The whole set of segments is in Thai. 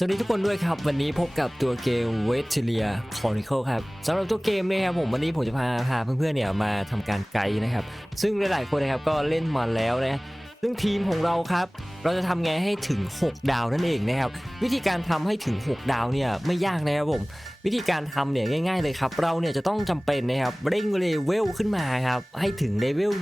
สวัสดีทุกคนด้วยครับ วันนี้พบกับตัวเกม w e t i l i a Chronicle ครับสำหรับตัวเกมเนี่ยครับผมวันนี้ผมจะพาพาเพื่อนๆเนี่ยมาทำการไกด์นะครับ ซึ่งหลายๆคนนะครับก็เล่นมาแล้วนะซึ่งทีมของเราครับ เราจะทำไงให้ถึง 6 ดาวนั่นเองนะครับ วิธีการทำให้ถึง 6 ดาวเนี่ยไม่ยากนะครับผมวิธีการทำเนี่ยง่ายๆเลยครับ เราเนี่ยจะต้องจำเป็นนะครับเร่งเลเวลขึ้นมาครับให้ถึงเลเวล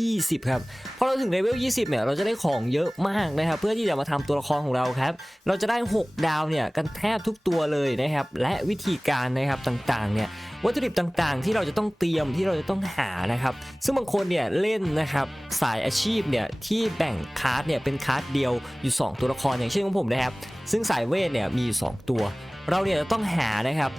20 ครับพอเราถึงเลเวล 20 เนี่ย เราจะได้ของเยอะมากนะครับ เพื่อที่จะมาทำตัวละครของเราครับ เราจะได้ 6 ดาวเนี่ย กันแทบทุกตัวเลยนะครับ และวิธีการนะครับต่างๆ เนี่ยวัตถุดิบต่างๆ ที่เราจะต้องเตรียมที่เราจะต้องหานะครับ ซึ่งบางคนเนี่ยเล่นนะครับสายอาชีพเนี่ยที่แบ่งคาร์ดเนี่ยเป็นคาร์ดเดียวอยู่ 2 ตัวละครอย่างเช่นของผมนะครับ ซึ่งสายเวทเนี่ยมีอยู่ 2 ตัว เราเนี่ยจะต้องหานะครับ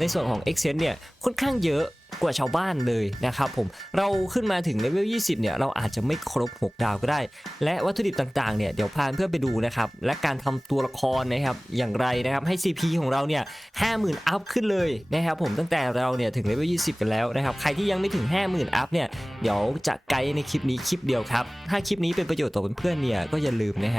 ในส่วนของ e x c e n เนี่ยค่อนข้างเยอะ กว่าชาวบ้านเลยนะครับผมเราขึ้นมาถึงเลเวล 20 เนี่ย เราอาจจะไม่ครบ 6 ดาวก็ได้ และวัตถุดิบต่างๆ เนี่ย เดี๋ยวพาเพื่อนไปดูนะครับ และการทำตัวละครนะครับ อย่างไรนะครับ ให้ CP ของเราเนี่ย 50,000 อัพขึ้นเลยนะครับผมตั้งแต่เราเนี่ยถึงเลเวล 20 กันแล้วนะครับ ใครที่ยังไม่ถึง 50,000 อัพเนี่ย เดี๋ยวจะไกด์ในคลิปนี้คลิปเดียวครับ ถ้าคลิปนี้เป็นประโยชน์ต่อเพื่อนๆ เนี่ย ก็อย่าลืมนะค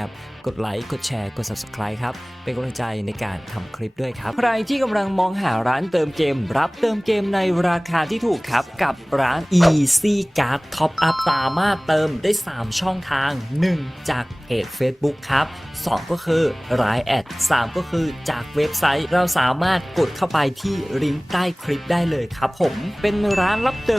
รับ กดไลค์ กดแชร์ กด subscribe ครับ เป็นกำลังใจในการทำคลิปด้วยครับ ใครที่กำลังมองหาร้านเติมเกม รับเติมเกมในราคาที่ถูกครับกับร้าน Easy Card Top Up สามารถเติมได้ 3 ช่องทาง 1 จากเพจ Facebook ครับ 2 ก็คือรายแอด 3 ก็คือจากเว็บไซต์เราสามารถกดเข้าไปที่ลิงก์ใต้คลิปได้เลยครับผม เป็นร้านรับเติ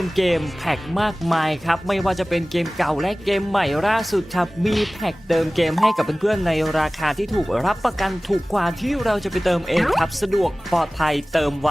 มเกมแพ็กมากมายครับ ไม่ว่าจะเป็นเกมเก่าและเกมใหม่ล่าสุดครับ มีแพ็กเติมเกมให้กับเพื่อนๆในราคาที่ถูกรับประกันถูกกว่าที่เราจะไปเติมเองครับ สะดวกปลอดภัยเติมไว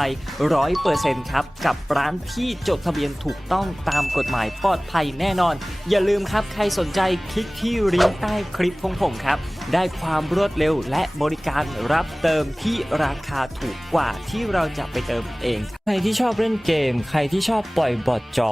ร้อยเปอร์เซ็นต์ครับ กับร้านที่จดทะเบียนถูกต้องตามกฎหมายปลอดภัยแน่นอน อย่าลืมครับใครสนใจคลิกที่ลิงก์ใต้คลิปของผมครับ ได้ความรวดเร็วและบริการรับเติมที่ราคาถูกกว่าที่เราจะไปเติมเอง ใครที่ชอบเล่นเกม ใครที่ชอบปล่อยบอทจอ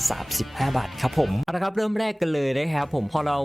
35 บาทครับผมเอาละครับเริ่มแรกกันเลยนะครับผมพอเรา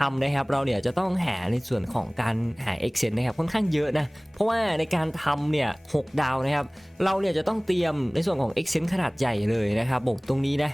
ทำนะครับเราเนี่ยจะต้องหาในส่วนของการหา e x c e n นะครับค่อนข้างเยอะนะเพราะว่าในการทำเนี่ย6ดาวนะครับเราเนี่ยจะต้องเตรียมในส่วนของ e x c e n ขนาดใหญ่เลยนะครับผมตรงนี้นะ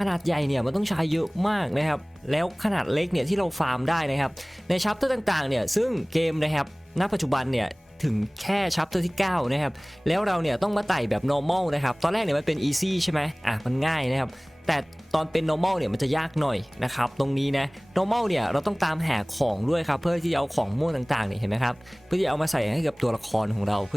ขนาดใหญ่เนี่ยมันต้องใช้เยอะมากนะครับแล้วขนาดเล็กเนี่ยที่เราฟาร์มได้นะครับในชัปเตอร์ต่างๆเนี่ยซึ่งเกมนะครับณปัจจุบันเนี่ยถึงแค่ชัปเตอร์ที่ 9 นะครับ แล้วเราเนี่ยต้องมาไต่แบบ normal นะครับ ตอนแรกเนี่ยมันเป็น easy ใช่ไหมอะ มันง่ายนะครับ แต่ตอนเป็น normal เนี่ยมันจะยากหน่อยนะครับตรงนี้นะ normal เนี่ยเราต้องตามหาของด้วยครับเพื่อที่จะเอาของม่วงต่างๆเนี่ยเห็นไหมครับเพื่อที่จะเอามาใส่ให้กับตัวละครของเรา เพื่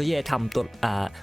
อที่จะทำตัว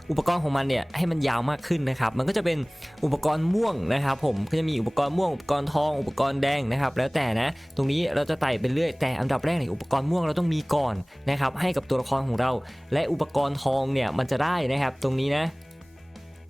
อุปกรณ์ของมันเนี่ยให้มันยาวมากขึ้นนะครับมันก็จะเป็นอุปกรณ์ม่วงนะครับ ผมก็จะมีอุปกรณ์ม่วงอุปกรณ์ทองอุปกรณ์แดงนะครับ แล้วแต่นะตรงนี้เราจะไต่ไปเรื่อยแต่อันดับแรกเนี่ยอุปกรณ์ม่วงเราต้องมีก่อนนะครับให้กับตัวละครของเรา และอุปกรณ์ทองเนี่ยมันจะได้นะครับตรงนี้นะ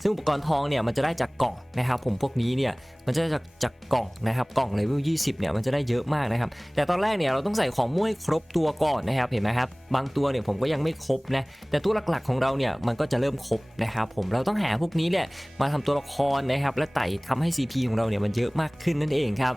ซึ่งอุปกรณ์ทองเนี่ยมันจะได้จากกล่องนะครับผมพวกนี้เนี่ยมันจะได้จากจากกล่องนะครับกล่องเลเวล20เนี่ยมันจะได้เยอะมากนะครับแต่ตอนแรกเนี่ยเราต้องใส่ของม่วยครบตัวก่อนนะครับเห็นไหมครับบางตัวเนี่ยผมก็ยังไม่ครบนะแต่ตัวหลักๆของเราเนี่ยมันก็จะเริ่มครบนะครับผมเราต้องหาพวกนี้เนี่ยมาทำตัวละครนะครับและไต่ทำให้ CP ของเราเนี่ยมันเยอะมากขึ้นนั่นเองครับ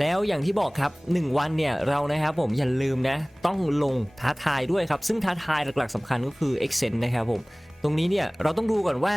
แล้วอย่างที่บอกครับ 1 วันเนี่ยเรานะครับผมอย่าลืมนะต้องลงท้าทายด้วยครับ ซึ่งท้าทายหลักๆสำคัญก็คือ e x c e n นะครับผมตรงนี้เนี่ยเราต้องดูก่อนว่า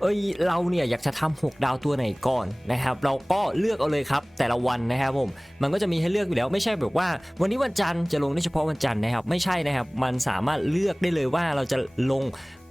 เอ้ยเราเนี่ยอยากจะทำ6ดาวตัวไหนก่อนนะครับเราก็เลือกเอาเลยครับแต่ละวันนะครับผมมันก็จะมีให้เลือกอยู่แล้วไม่ใช่แบบว่า วันนี้วันจันทร์จะลงได้เฉพาะวันจันทร์นะครับไม่ใช่นะครับมันสามารถเลือกได้เลยว่าเราจะลง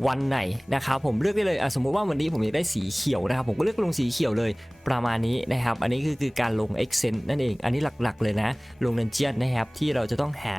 วันไหนนะครับผมเลือกได้เลยสมมุติว่าวันนี้ผมอยากได้สีเขียวนะครับผมก็เลือกลงสีเขียวเลยประมาณนี้นะครับอันนี้คือคือการลง e x c e n นั่นเอง อันนี้หลักๆเลยนะลงเดนเจียนนะครับที่เราจะต้องหา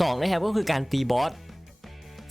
สองนะครับก็คือการตีบอส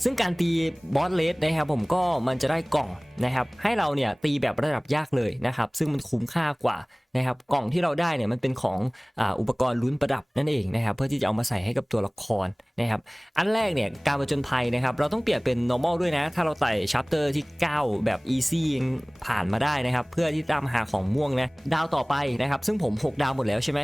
ซึ่งการตีบอสเลสนะครับผมก็มันจะได้กล่อง นะครับให้เราเนี่ยตีแบบระดับยากเลยนะครับซึ่งมันคุ้มค่ากว่านะครับกล่องที่เราได้เนี่ยมันเป็นของออุปกรณ์ลุ้นประดับนั่นเองนะครับเพื่อที่จะเอามาใส่ให้กับตัวละครนะครับอันแรกเนี่ยการประจนภัยนะครับเราต้องเปลี่ยนเป็น normal ด้วยนะ ถ้าเราไต่ chapter ที่ 9 แบบ easy ยังผ่านมาได้นะครับเพื่อที่ตามหาของม่วงนะดาวต่อไปนะครับซึ่งผม 6 ดาวหมดแล้วใช่ไหม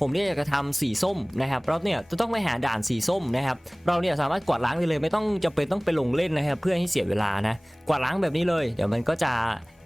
ผมเนี่ยจะทำสีส้มนะครับเราเนี่ยจะต้องไปหาด่านสีส้มนะครับเราเนี่ยสามารถกวาดล้างได้เลยไม่ต้องจำเป็นต้องไปลงเล่นนะครับเพื่อให้เสียเวลานะ กวาดล้างแบบนี้เลย เดี๋ยวมันก็จะ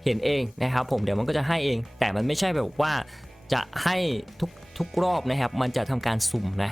เห็นเองนะครับ ผมเดี๋ยวมันก็จะให้เอง แต่มันไม่ใช่แบบว่าจะให้ทุกทุกรอบนะครับ มันจะทำการสุ่มนะ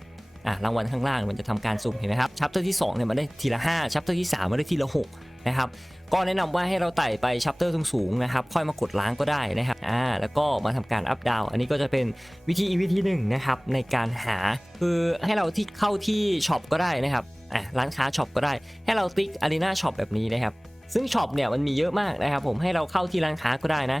อะรางวัลข้างล่างมันจะทำการสุ่มเห็นไหมครับชัปเตอร์ที่2เนี่ยมันได้ทีละ5ชัปเตอร์ที่3มันได้ทีละ6นะครับก็แนะนำว่าให้เราไต่ไปชัปเตอร์สูงๆนะครับ ค่อยมากดล้างก็ได้นะครับอ่าแล้วก็มาทำการอัพดาวอันนี้ก็จะเป็นวิธีอีกวิธีหนึ่งนะครับในการหาคือให้เราที่เข้าที่ช็อปก็ได้นะครับอะร้านค้าช็อปก็ได้ ให้เราติ๊กอารีนาช็อปแบบนี้นะครับ ซึ่งช็อปเนี่ยมันมีเยอะมากนะครับผมให้เราเข้าที่ร้านค้าก็ได้นะ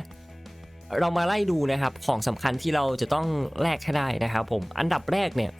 เรามาไล่ดูนะครับของสำคัญที่เราจะต้องแลกให้ได้นะครับผมอันดับแรกเนี่ย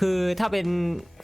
คือถ้าเป็น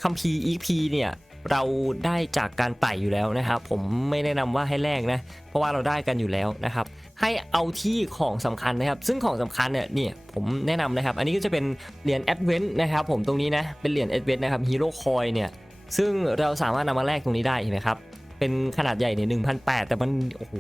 คัมภีร์ EP เนี่ยเราได้จากการไต่อยู่แล้วนะครับ ผมไม่แนะนำว่าให้แลกนะ เพราะว่าเราได้กันอยู่แล้วนะครับ ให้เอาที่ของสำคัญนะครับ ซึ่งของสำคัญเนี่ยเนี่ยผมแนะนำนะครับ อันนี้ก็จะเป็นเหรียญแอดเวนต์นะครับ ผมตรงนี้นะเป็นเหรียญแอดเวนต์นะครับฮีโร่คอยเนี่ยซึ่งเราสามารถนำมาแลกตรงนี้ได้เห็นไหมครับ เป็นขนาดใหญ่เนี่ยหนึ่งพันแแต่มันโอ้โห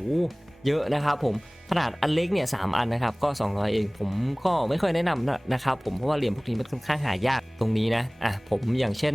เยอะนะครับผมขนาดอันเล็กเนี่ยสามอันนะครับก็ 200 เองผมก็ไม่ค่อยแนะนำนะนะครับผมเพราะว่าเหรียญพวกนี้มันค่อนข้างหายากตรงนี้นะอะผมอย่างเช่น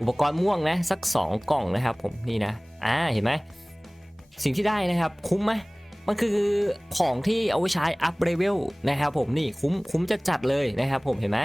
อุปกรณ์ม่วงนะสัก 2 กล่องนะครับผมนี่นะอ่าเห็นไหมสิ่งที่ได้นะครับคุ้มไหมมันคือของที่เอาไว้ใช้อัพเลเวลนะครับผมนี่คุ้มคุ้มจะจัดเลยนะครับผมเห็นไหม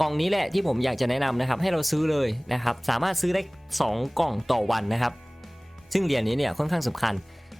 กล่องนี้แหละที่ผมอยากจะแนะนำนะครับให้เราซื้อเลยนะครับสามารถซื้อได้ 2 กล่องต่อวันนะครับ ซึ่งเหรียญนี้เนี่ยค่อนข้างสำคัญ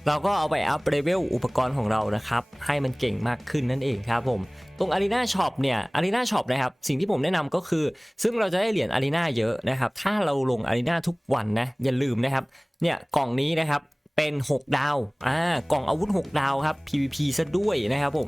เราก็เอาไปอัพเลเวลอุปกรณ์ของเรานะครับให้มันเก่งมากขึ้นนั่นเองครับผมตรง Arena Shop เนี่ย Arena Shop นะครับสิ่งที่ผมแนะนำก็คือ ซึ่งเราจะได้เหรียญ Arena เยอะนะครับถ้าเราลง Arena ทุกวันนะอย่าลืมนะครับเนี่ยกล่องนี้นะครับเป็น 6 ดาว อ่า กล่องอาวุธ 6 ดาวครับ PVP ซะด้วยนะครับผม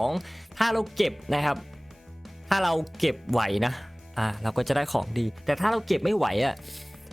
3,200ถ้าเราเก็บนะครับ ถ้าเราเก็บไหวนะ อ่า เราก็จะได้ของดี แต่ถ้าเราเก็บไม่ไหวอะ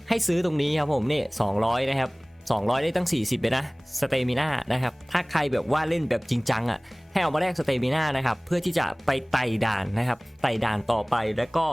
ให้ซื้อตรงนี้ครับผมนี่200 นะครับ 200 ได้ตั้ง 40เลยนะสเตมิน่านะครับถ้าใครแบบว่าเล่นแบบจริงจังอะให้เอามาแลกสเตมิน่านะครับเพื่อที่จะไปไต่ด่านนะครับไต่ด่านต่อไปแล้วก็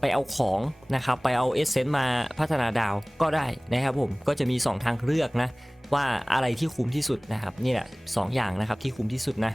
ไปเอาของนะครับไปเอาเอเซนต์มาพัฒนาดาวก็ได้นะครับผมก็จะมี 2 ทางเลือกนะว่าอะไรที่คุ้มที่สุดนะครับนี่แหละสองอย่างนะครับที่คุ้มที่สุดนะ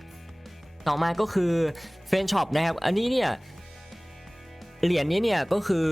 ต่อมาก็คือเฟนช็อปนะครับอันนี้เนี่ย เหรียญนี้เนี่ยก็คือ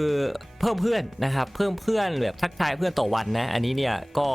เพิ่มเพื่อนนะครับ เพิ่มเพื่อนแบบทักทายเพื่อนต่อวันนะ อันนี้เนี่ยก็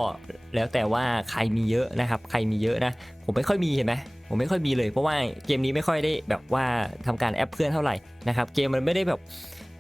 แล้วแต่ว่าใครมีเยอะนะครับ ใครมีเยอะนะ ผมไม่ค่อยมีเห็นไหมผมไม่ค่อยมีเลยเพราะว่าเกมนี้ไม่ค่อยได้แบบว่าทำการแอปเพื่อนเท่าไหร่นะครับ เกมมันไม่ได้แบบ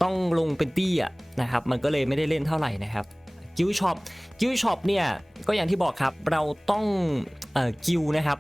ต้องลงเป็นตี้อะนะครับ มันก็เลยไม่ได้เล่นเท่าไหร่นะครับกิลช็อปกิลช็อปเนี่ยก็อย่างที่บอกครับเราต้องเอ่อกิลนะครับ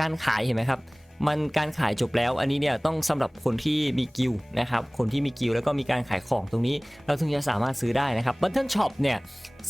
การขายเห็นไหมครับ มันการขายจบแล้วอันนี้เนี่ยต้องสำหรับคนที่มีกิลนะครับคนที่มีกิลแล้วก็มีการขายของตรงนี้ เราถึงจะสามารถซื้อได้นะครับบัตเทิลช็อปเนี่ย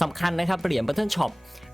สำคัญนะครับเหรียญบัตเทิลช็อป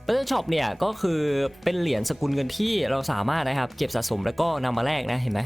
บัตเทิลช็อปเนี่ยก็คือเป็นเหรียญสกุลเงินที่เราสามารถนะครับเก็บสะสมแล้วก็นำมาแลกนะเห็นไหม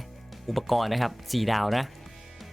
อุปกรณ์นะครับ4ดาวนะ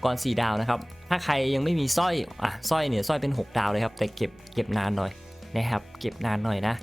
กรณ์4ดาวนะครับ ถ้าใครยังไม่มีสร้อย อะสร้อยเนี่ยสร้อยเป็น 6 ดาวเลยครับ แต่เก็บเก็บนานหน่อยนะครับ เก็บนานหน่อยนะ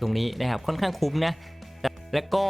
ตรงนี้นะครับ ค่อนข้างคุ้มนะ แล้วก็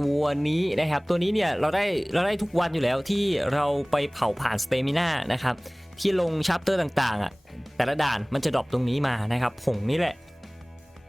ตัวนี้นะครับ ตัวนี้เนี่ยเราได้เราได้ทุกวันอยู่แล้วที่เราไปเผาผ่านสเตมิน่านะครับที่ลงชัปเตอร์ต่างๆอะแต่ละด่านมันจะดรอปตรงนี้มานะครับผงนี่แหละ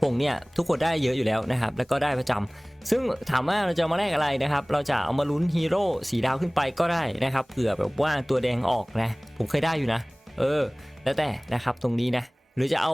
ผงเนี่ยทุกคนได้เยอะอยู่แล้วนะครับ แล้วก็ได้ประจำซึ่งถามว่าเราจะมาแลกอะไรนะครับ เราจะเอามาลุ้นฮีโร่สีดาวขึ้นไปก็ได้นะครับเผื่อแบบว่าตัวแดงออกนะ ผมเคยได้อยู่นะ เออ แล้วแต่นะครับตรงนี้นะ หรือจะเอา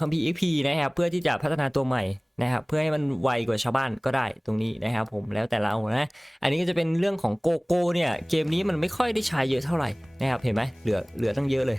คัมภีร์ XP นะครับ เพื่อที่จะพัฒนาตัวใหม่นะครับ เพื่อให้มันไวกว่าชาวบ้านก็ได้ตรงนี้นะครับ ผมแล้วแต่เรานะ อันนี้ก็จะเป็นเรื่องของโกโก้เนี่ยเกมนี้มันไม่ค่อยได้ใช้เยอะเท่าไหร่นะครับเห็นไหมเหลือเหลือตั้งเยอะเลย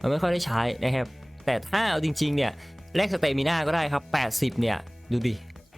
มันไม่ค่อยได้ใช้นะครับ แต่ถ้าเอาจริงๆเนี่ยแลกสเตมิน่าก็ได้ครับ 80 เนี่ย ดูดิ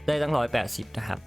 ได้ตั้ง 180 นะครับ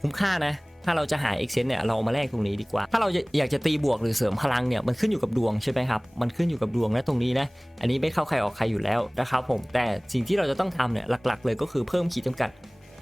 คุ้มค่านะ ถ้าเราจะหา e x เซนเนี่ยเราเอามาแลกตรงนี้ดีกว่า ถ้าเราอยากจะตีบวกหรือเสริมพลังเนี่ยมันขึ้นอยู่กับดวงใช่ไหมครับ มันขึ้นอยู่กับดวงนะตรงนี้นะ อันนี้ไม่เข้าใครออกใครอยู่แล้วนะครับผม แต่สิ่งที่เราจะต้องทำเนี่ยหลักๆ เลยก็คือเพิ่มขีดจำกัด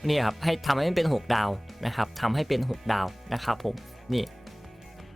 เนี่ยครับให้ทำให้มันเป็น 6 ดาวนะครับทำให้เป็น 6 ดาวนะครับผมนี่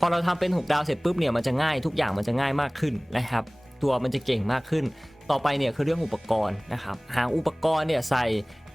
พอเราทำเป็น 6 ดาวเสร็จปุ๊บเนี่ยมันจะง่ายทุกอย่างมันจะง่ายมากขึ้นนะครับ ตัวมันจะเก่งมากขึ้น ต่อไปเนี่ยคือเรื่องอุปกรณ์นะครับหาอุปกรณ์เนี่ยใส่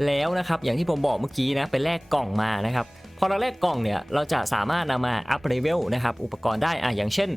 แล้วนะครับ อย่างที่ผมบอกเมื่อกี้นะไปแลกกล่องมานะครับ พอเราแลกกล่องเนี่ยเราจะสามารถนำมาอัพเลเวลนะครับอุปกรณ์ได้อะอย่างเช่น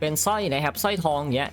เป็นสร้อยนะครับสร้อยทองอย่างเงี้ย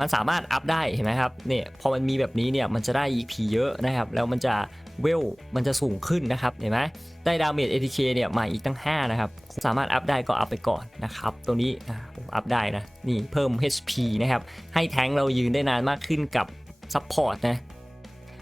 มันสามารถอัพได้เห็นไหมครับเนี่ยพอมันมีแบบนี้เนี่ยมันจะได้ EP เยอะนะครับแล้วมันจะเวลมันจะสูงขึ้นนะครับเห็นไหมได้ดาเมจ ATK เนี่ยมาอีกตั้ง 5 นะครับ สามารถอัพได้ก็อัพไปก่อนนะครับตัวนี้ผมอัพได้นะนี่เพิ่ม HP นะครับให้แทงเรายืนได้นานมากขึ้นกับซัพพอร์ตนะ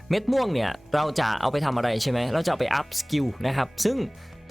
เม็ดม่วงเนี่ยเราจะเอาไปทำอะไรใช่ไหมเราจะเอาไปอัพสกิลนะครับซึ่ง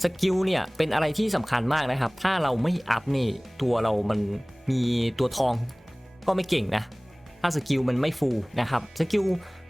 สกิลเนี่ยเป็นอะไรที่สำคัญมากนะครับ ถ้าเราไม่อัพนี่ตัวเรามันมีตัวทองก็ไม่เก่งนะ ถ้าสกิลมันไม่ฟูลนะครับ สกิล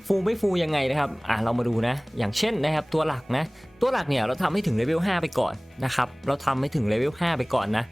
ฟูลไม่ฟูลยังไงนะครับ อ่าเรามาดูนะ อย่างเช่นนะครับตัวหลักนะ ตัวหลักเนี่ยเราทำให้ถึงเลเวล5ไปก่อนนะครับ เราทำให้ถึงเลเวล5ไปก่อนนะ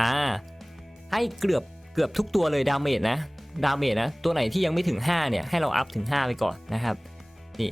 อ่า ให้เกือบเกือบทุกตัวเลยดาเมจนะ ดาเมจนะ ตัวไหนที่ยังไม่ถึง 5 เนี่ย ให้เราอัพถึง 5 ไปก่อนนะครับ นี่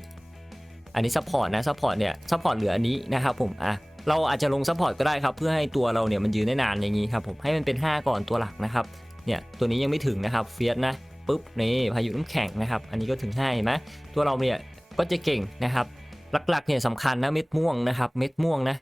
อันนี้ซัพพอร์ตนะ ซัพพอร์ตเนี่ย ซัพพอร์ตเหลืออันนี้นะครับผม อะ เราอาจจะลงซัพพอร์ตก็ได้ครับ เพื่อให้ตัวเราเนี่ยมันยืนได้นานอย่างนี้ครับผมให้มันเป็น 5 ก่อนตัวหลักนะครับเนี่ยตัวนี้ยังไม่ถึงนะครับเฟียสนะปุ๊บนี่พายุน้ำแข็งนะครับ อันนี้ก็ถึง5เห็นไหมตัวเราเนี่ยก็จะเก่งนะครับหลักๆเนี่ยสำคัญนะเม็ดม่วงนะครับ เม็ดม่วงนะ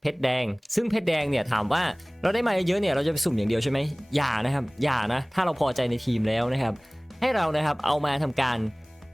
เพชรแดง ซึ่งเพชรแดงเนี่ยถามว่าเราได้มาเยอะเนี่ยเราจะไปสุ่มอย่างเดียวใช่ไหมอย่านะครับอย่านะถ้าเราพอใจในทีมแล้วนะครับ ให้เรานะครับเอามาทำการ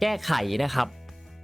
แก้ไขนะครับ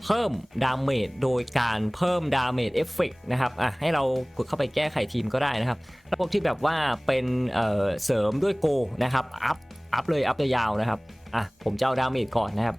เพิ่มดาเมจโดยการเพิ่มดาเมจเอฟเฟกนะครับอะให้เรากดเข้าไปแก้ไขทีมก็ได้นะครับพวกที่แบบว่าเป็นเเสริมด้วยโกนะครับอัพอัพเลยอัพยาวๆนะครับอะผมจะเอาดาเมจก่อนนะครับ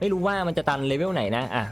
ไม่รู้ว่ามันจะตันเลเวลไหนนะอะ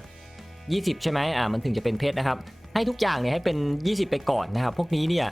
20 ใช่ไหมอะมันถึงจะเป็นเพชรนะครับ ให้ทุกอย่างเนี่ยให้เป็น 20 ไปก่อนนะครับ พวกนี้เนี่ย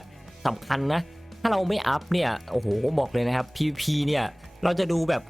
สำคัญนะ ถ้าเราไม่อัพเนี่ยโอ้โหบอกเลยนะครับ PVP เนี่ยเราจะดูแบบ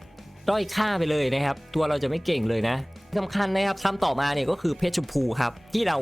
ด้อยค่าไปเลยนะครับ ตัวเราจะไม่เก่งเลยนะ สำคัญนะครับทำต่อมาเนี่ยก็คือเพชรชมพูครับที่เรา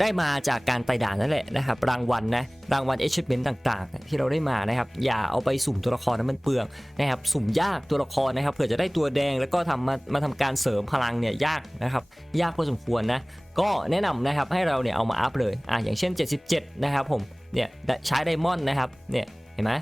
ได้มาจากการไต่ด่านนั่นแหละนะครับรางวัลนะรางวัล achievement ต่างๆ ที่เราได้มานะครับอย่าเอาไปสุ่มตัวละครนะมันเปลืองนะครับสุ่มยากตัวละครนะครับเผื่อจะได้ตัวแดงแล้วก็ทำมามาทำการเสริมพลังเนี่ยยากนะครับยากพอสมควรนะก็แนะนำนะครับให้เราเนี่ยเอามาอัพเลยอะอย่างเช่น 77 นะครับผมเนี่ยใช้ไดมอนด์นะครับเนี่ยเห็นไหม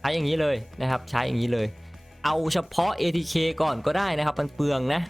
ใช้อย่างนี้เลยนะครับใช้อย่างนี้เลย เอาเฉพาะ ATK ก่อนก็ได้นะครับมันเปลืองนะ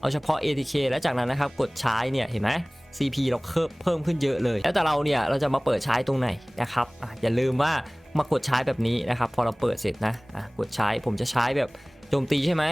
เอาเฉพาะ ATK แล้วจากนั้นนะครับกดใช้เนี่ยเห็นไหม CP เราเพิ่มเพิ่มขึ้นเยอะเลย แล้วแต่เราเนี่ยเราจะมาเปิดใช้ตรงไหนนะครับออย่าลืมว่ามากดใช้แบบนี้นะครับ พอเราเปิดเสร็จนะะกดใช้ผมจะใช้แบบโจมตีใช่ไหม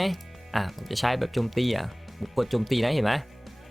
อะผมจะใช้แบบโจมตีอะกดโจมตีนะเห็นไหม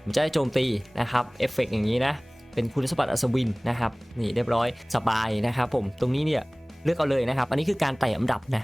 ผมจะได้โจมตีนะครับเอฟเฟกอย่างนี้นะเป็นคุณสมบัติอัศวินนะครับนี่เรียบร้อยสบายนะครับผมตรงนี้เนี่ยเลือกเอาเลยนะครับ อันนี้คือการไต่อันดับนะ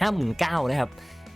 ห้าหมื่นเก้านะครับ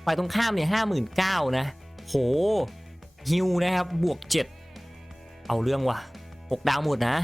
ฝ่ายตรงข้ามเนี่ยห้าหมื่นเก้านะ โหฮิวนะครับบวกเจ็ดเอาเรื่องว่ะหกดาวหมดนะ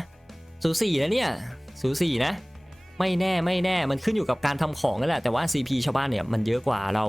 สูสีนะเนี่ยสูสีนะ ไม่แน่ไม่แน่มันขึ้นอยู่กับการทำของนั่นแหละ แต่ว่า CP ชาวบ้านเนี่ยมันเยอะกว่าเรา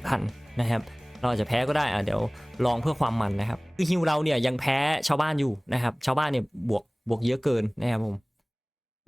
4,000 นะครับ เราอาจจะแพ้ก็ได้อะเดี๋ยวลองเพื่อความมันนะครับ คือฮิวเราเนี่ยยังแพ้ชาวบ้านอยู่นะครับ ชาวบ้านเนี่ยบวกบวกเยอะเกินนะครับผม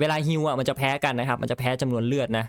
เวลาฮิวอะมันจะแพ้กันนะครับ มันจะแพ้จำนวนเลือดนะ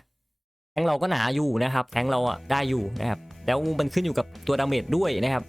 แทงเราก็หนาอยู่นะครับ แทงเราอะได้อยู่นะครับ แล้วมันขึ้นอยู่กับตัวดาเมจด้วยนะครับ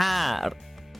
ถ้า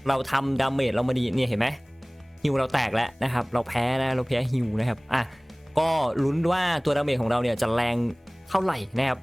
เราทำดาเมจเรามาดีเนี่ยเห็นไหมฮิวเราแตกแล้วนะครับ เราแพ้นะเราแพ้ฮิวนะครับอะก็ลุ้นว่าตัวดาเมจของเราเนี่ยจะแรงเท่าไหร่นะครับ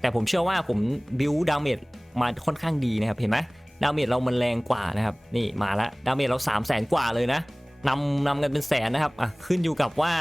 แต่ผมเชื่อว่าผมบิวดาเมจมาค่อนข้างดีนะครับเห็นไหมดาเมจเรามันแรงกว่านะครับ นี่มาแล้วดาเมจเรา3 0 0แสนกว่าเลยนะนำนำกันเป็นแสนนะครับอะขึ้นอยู่กับว่า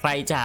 ใครจะ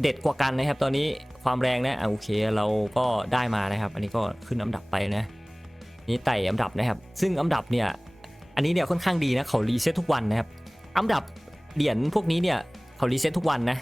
เด็ดกว่ากันนะครับ ตอนนี้ความแรงนะอะโอเคเราก็ได้มานะครับ อันนี้ก็ขึ้นอันดับไปนะ นี่ไต่อันดับนะครับ ซึ่งอันดับเนี่ยอันนี้เนี่ยค่อนข้างดีนะเขารีเซ็ตทุกวันนะครับอันดับเหรียญพวกนี้เนี่ยเขารีเซ็ตทุกวันนะ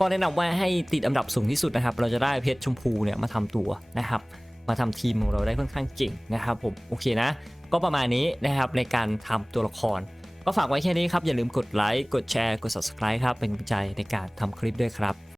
ก็แนะนำว่าให้ติดอันดับสูงที่สุดนะครับ เราจะได้เพชรชมพูเนี่ยมาทำตัวนะครับ มาทำทีมของเราได้ค่อนข้างเก่งนะครับผมโอเคนะ ก็ประมาณนี้นะครับในการทำตัวละคร ก็ฝากไว้แค่นี้ครับอย่าลืมกดไลค์กดแชร์กด subscribe ครับเป็นกำลังใจในการทำคลิปด้วยครับ